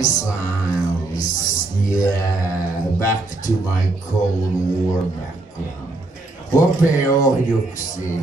missiles. Uh, yeah, back to my Cold War background. Hopea ohjuksi.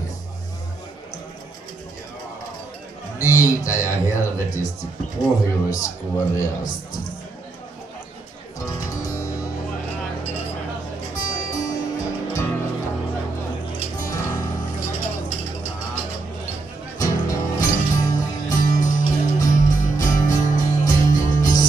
Niitä ja helvetisti Pohjois-Koreasta.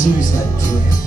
Suicide dreams.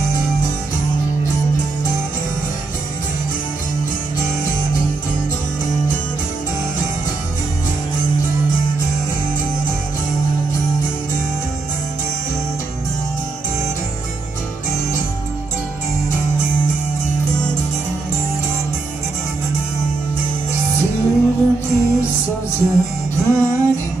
Souvenirs of the nightingales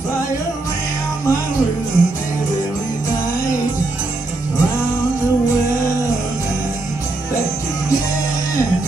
fly around my room every night, around the world and back again.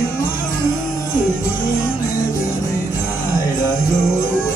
In my room every night I go away.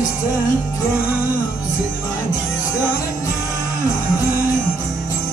Distant drums in my scarlet mind,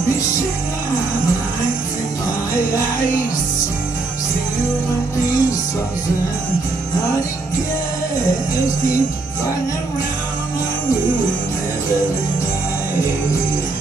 mission lines in my eyes, silver whistles and honey gas keep flying around my room every night.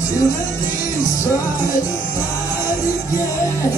Silver whistles and honey gas,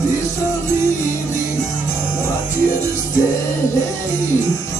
please don't leave me. I want you to stay.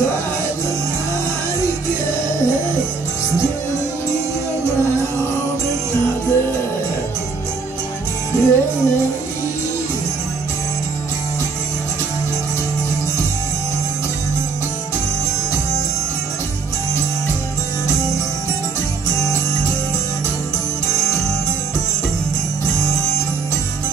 Yeah.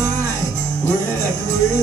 leave me. I want you to stay. Silver inside the night again. Stay around another day. When I'm down, when I'm blue, I close myself in my red room. Silver beast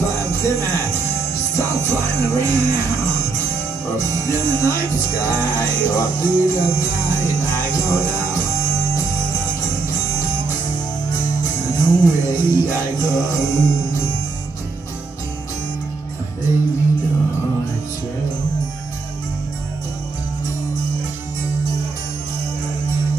then I start flying around. Up in the night sky, up in the night I go down. And away I go.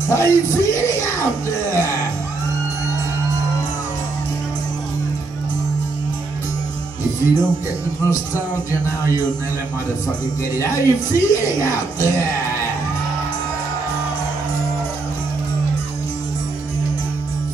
How you feeling out there? If you don't get the nostalgia now, you'll never motherfucking get it. How you feeling out there?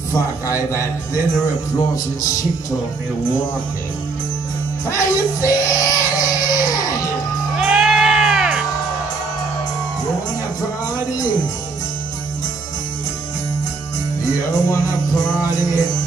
Fuck, I've had dinner applause and shit on Milwaukee. How you feeling? Party?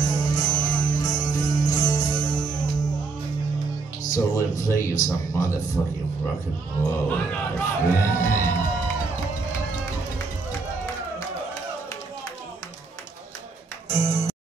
So we'll play you some motherfucking rock and roll. Yeah.